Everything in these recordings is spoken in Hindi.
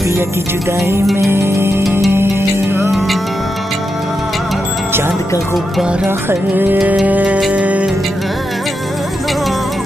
पिया की जुदाई में। चाँद का गुब्बारा है।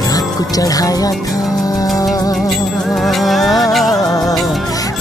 रात को चढ़ाया था।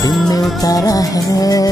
दिन में उतारा है।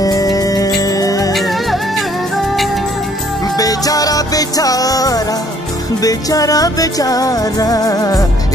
बेचारा बेचारा बेचारा बेचारा,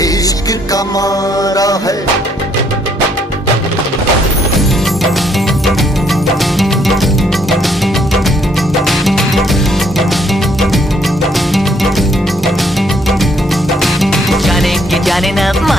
इश्क का मारा है।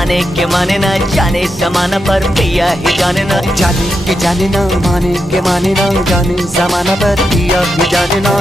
ना माने के माने ना जाने समाना पर पिया ही जाने ना। जाने के जाने ना माने के माने ना जाने जमाना पर दिया भी जाने ना।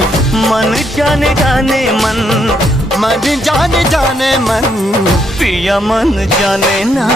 मन जाने जाने मन मन जाने जाने मन पिया मन जाने ना।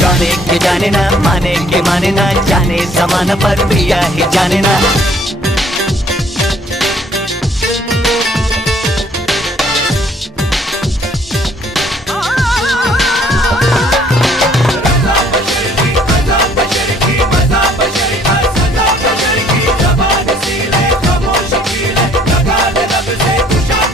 जाने के जाने ना माने के माने ना जाने समाना पर पिया ही जाने ना।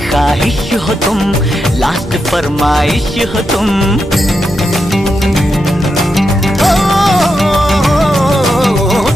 ख्वाहिश हो तुम लास्ट फरमाइश हो तुम।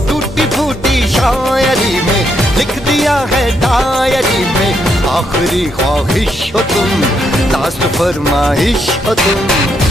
टूटी फूटी शायरी में लिख दिया है डायरी में आखिरी ख्वाहिश हो तुम लास्ट फरमाइश हो तुम।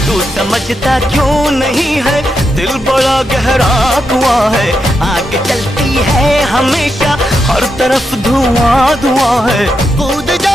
तू समझता क्यों नहीं है? दिल बड़ा गहरा कुआँ है आगे चलती है हमेशा हर तरफ़ धुआँ धुआँ है। कूद जा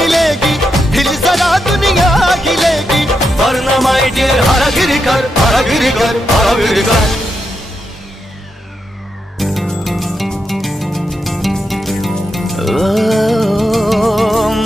मिलेगी। हिल जरा दुनिया हिलेगी वरना माय डियर हरा गिर कर हरा गिर कर हरा गिर कर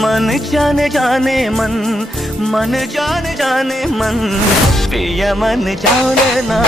मन जाने जाने मन मन जाने जाने मन। पिया मन जाने ना,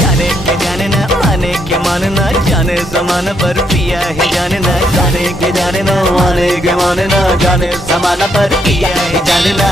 जाने के जाने ना माने के मानना जाने समान पर पिया है, जाने ना, जाने के जाने ना, माने के माने ना, जाने समान पर पिया है, जाने ना।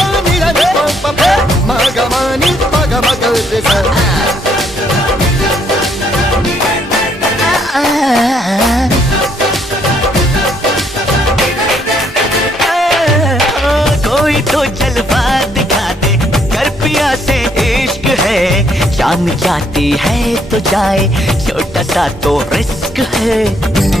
से इश्क है। जान जाती है तो जाए छोटा सा तो रिस्क है।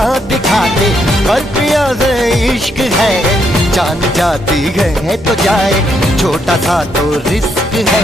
जलवा दिखा दे पिया से इश्क है। जान जाती है तो जाए छोटा सा तो रिस्क है।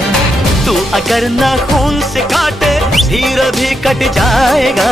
तू अगर ना खून से काटे हीरा भी कट जाएगा।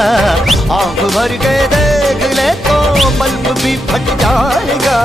आँख भर के देख ले तो बल्ब भी फट जाएगा।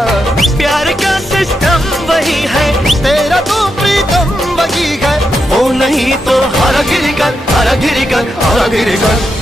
प्यार का सिस्टम वही है। तेरा तो प्रीतम वही है। वो नहीं तो हरा गिर कर हरा गिर कर हरा गिर कर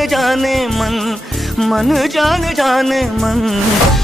जाने जाने मन मन जाने जाने मन।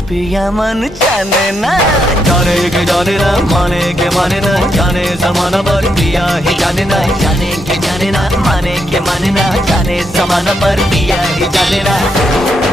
पिया मन जाने ना। जाने के जाने ना, माने के माने ना, जाने समाना पर पिया ही जाने ना। जाने के जाने ना, माने के माने ना, जाने समाना पर पिया ही जाने ना।